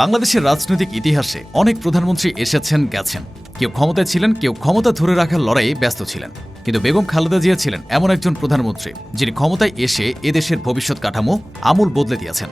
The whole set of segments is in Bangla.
বাংলাদেশের রাজনৈতিক ইতিহাসে অনেক প্রধানমন্ত্রী এসেছেন, গেছেন। কেউ ক্ষমতায় ছিলেন, কেউ ক্ষমতা ধরে রাখার লড়াইয়ে ব্যস্ত ছিলেন। কিন্তু বেগম খালেদা জিয়া ছিলেন এমন একজন প্রধানমন্ত্রী, যিনি ক্ষমতায় এসে এদেশের ভবিষ্যৎ কাঠামো আমূল বদলে দিয়েছেন।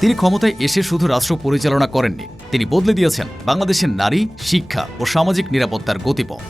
তিনি ক্ষমতায় এসে শুধু রাষ্ট্র পরিচালনা করেননি, তিনি বদলে দিয়েছেন বাংলাদেশের নারী, শিক্ষা ও সামাজিক নিরাপত্তার গতিপথ।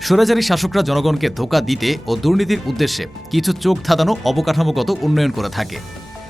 স্বৈরাচারী শাসকরা জনগণকে ধোকা দিতে ও দুর্নীতির উদ্দেশ্যে কিছু চোখ ধাঁধানো অবকাঠামোগত উন্নয়ন করে থাকে।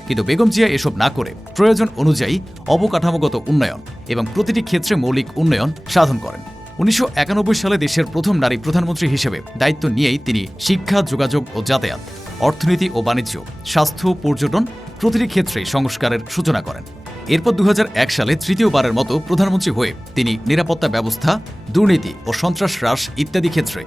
কিন্তু বেগম জিয়া এসব না করে প্রয়োজন অনুযায়ী অবকাঠামোগত উন্নয়ন এবং প্রতিটি ক্ষেত্রে মৌলিক উন্নয়ন সাধন করেন। উনিশশো একানব্বই সালে দেশের প্রথম নারী প্রধানমন্ত্রী হিসেবে দায়িত্ব নিয়েই তিনি শিক্ষা, যোগাযোগ ও যাতায়াত, অর্থনীতি ও বাণিজ্য, স্বাস্থ্য, পর্যটন প্রতিটি ক্ষেত্রে সংস্কারের সূচনা করেন। এরপর দু হাজার এক সালে তৃতীয়বারের মতো প্রধানমন্ত্রী হয়ে তিনি নিরাপত্তা ব্যবস্থা, দুর্নীতি ও সন্ত্রাস হ্রাস ইত্যাদি ক্ষেত্রে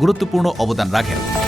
গুরুত্বপূর্ণ অবদান রাখেন।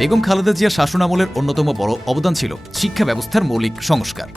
বেগম খালেদা জিয়ার শাসনামলের অন্যতম বড় অবদান ছিল শিক্ষা ব্যবস্থার মৌলিক সংস্কার।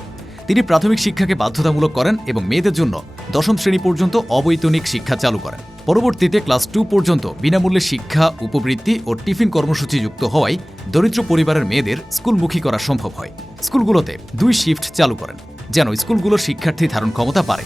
তিনি প্রাথমিক শিক্ষাকে বাধ্যতামূলক করেন এবং মেয়েদের জন্য দশম শ্রেণি পর্যন্ত অবৈতনিক শিক্ষা চালু করেন। পরবর্তীতে ক্লাস টু পর্যন্ত বিনামূল্যে শিক্ষা, উপবৃত্তি ও টিফিন কর্মসূচি যুক্ত হওয়ায় দরিদ্র পরিবারের মেয়েদের স্কুলমুখী করা সম্ভব হয়। স্কুলগুলোতে দুই শিফট চালু করেন, যেন স্কুলগুলোর শিক্ষার্থী ধারণ ক্ষমতা পারে।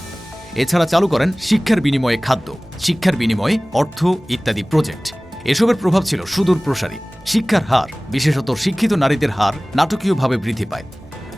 এছাড়া চালু করেন শিক্ষার বিনিময়ে খাদ্য, শিক্ষার বিনিময়ে অর্থ ইত্যাদি প্রজেক্ট। এসবের প্রভাব ছিল সুদূর প্রসারী। শিক্ষার হার, বিশেষত শিক্ষিত নারীদের হার, নাটকীয়ভাবে বৃদ্ধি পায়।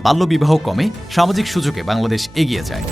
বাল্যবিবাহ কমে, সামাজিক সুযোগে বাংলাদেশ এগিয়ে যায়।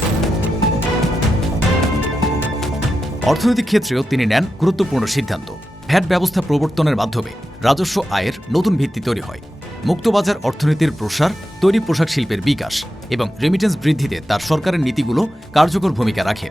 অর্থনৈতিক ক্ষেত্রেও তিনি নেন গুরুত্বপূর্ণ সিদ্ধান্ত। ভ্যাট ব্যবস্থা প্রবর্তনের মাধ্যমে রাজস্ব আয়ের নতুন ভিত্তি তৈরি হয়। মুক্তবাজার অর্থনীতির প্রসার, তৈরি পোশাক শিল্পের বিকাশ এবং রেমিটেন্স বৃদ্ধিতে তার সরকারের নীতিগুলো কার্যকর ভূমিকা রাখে।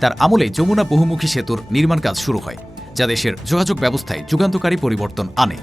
তার আমলে যমুনা বহুমুখী সেতুর নির্মাণ কাজ শুরু হয়। যা দেশের যোগাযোগ ব্যবস্থায় যুগান্তকারী পরিবর্তন আনে।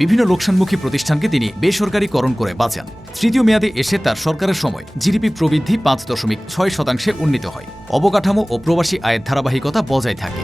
বিভিন্ন লোকসানমুখী প্রতিষ্ঠানকে তিনি বেসরকারীকরণ করে বাঁচান। তৃতীয় মেয়াদে এসে তার সরকারের সময় জিডিপি প্রবৃদ্ধি পাঁচ দশমিক ছয় শতাংশে উন্নীত হয়। অবকাঠামো ও প্রবাসী আয়ের ধারাবাহিকতা বজায় থাকে।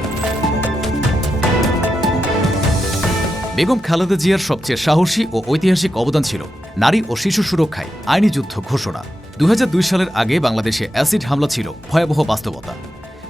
বেগম খালেদা জিয়ার সবচেয়ে সাহসী ও ঐতিহাসিক অবদান ছিল নারী ও শিশু সুরক্ষায় আইনি যুদ্ধ ঘোষণা। দু হাজার দুই সালের আগে বাংলাদেশে অ্যাসিড হামলা ছিল ভয়াবহ বাস্তবতা।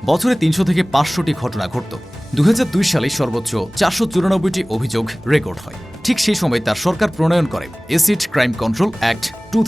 বছরে তিনশো থেকে পাঁচশোটি ঘটনা ঘটত। দু হাজার দুই সালে সর্বোচ্চ চারশো চুরানব্বইটি অভিযোগ রেকর্ড হয়। ঠিক সেই সময় তার সরকার প্রণয়ন করে acid crime control act two.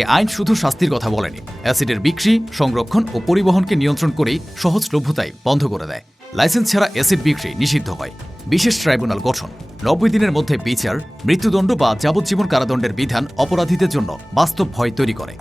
এ আইন শুধু শাস্তির কথা বলেনি, অ্যাসিডের বিক্রি, সংরক্ষণ ও পরিবহনকে নিয়ন্ত্রণ করেই সহজলভ্যতায় বন্ধ করে দেয়। লাইসেন্স ছাড়া অ্যাসিড বিক্রি নিষিদ্ধ হয়। বিশেষ ট্রাইব্যুনাল গঠন। নব্বই দিনের মধ্যে বিচার, মৃত্যুদণ্ড বা যাবজ্জীবন কারাদণ্ডের বিধান অপরাধীদের জন্য বাস্তব ভয় তৈরি করে।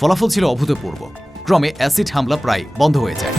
ফলাফল ছিল অভূতপূর্ব। ক্রমে অ্যাসিড হামলা প্রায় বন্ধ হয়ে যায়।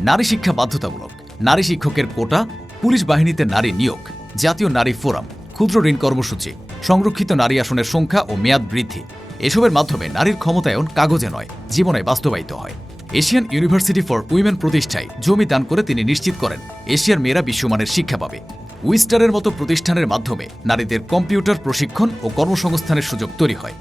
নারী শিক্ষা বাধ্যতামূলক। নারী শিক্ষকের কোটা, পুলিশ বাহিনীতে নারী নিয়োগ, জাতীয় নারী ফোরাম, ক্ষুদ্র ঋণ কর্মসূচি, সংরক্ষিত নারী আসনের সংখ্যা ও মেয়াদ বৃদ্ধি। এসবের মাধ্যমে নারীর ক্ষমতায়ন কাগজে নয়, জীবনে বাস্তবায়িত হয়। এশিয়ান ইউনিভার্সিটি ফর উইমেন প্রতিষ্ঠায় জমি দান করে তিনি নিশ্চিত করেন, এশিয়ার মেয়েরা বিশ্বমানের শিক্ষা পাবে। উইস্টারের মতো প্রতিষ্ঠানের মাধ্যমে নারীদের কম্পিউটার প্রশিক্ষণ ও কর্মসংস্থানের সুযোগ তৈরি হয়।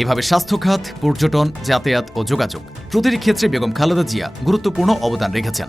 এভাবে স্বাস্থ্যখাত, পর্যটন, যাতায়াত ও যোগাযোগ প্রতিটি ক্ষেত্রে বেগম খালেদা জিয়া গুরুত্বপূর্ণ অবদান রেখেছেন।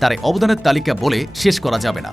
তার এই অবদানের তালিকা বলে শেষ করা যাবে না।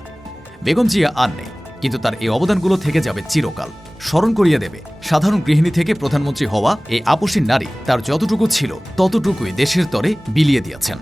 বেগম জিয়া আর নেই, কিন্তু তার এই অবদানগুলো থেকে যাবে চিরকাল। স্মরণ করিয়ে দেবে, সাধারণ গৃহিণী থেকে প্রধানমন্ত্রী হওয়া এই আপসী নারী তার যতটুকু ছিল, ততটুকুই দেশের তরে বিলিয়ে দিয়েছেন।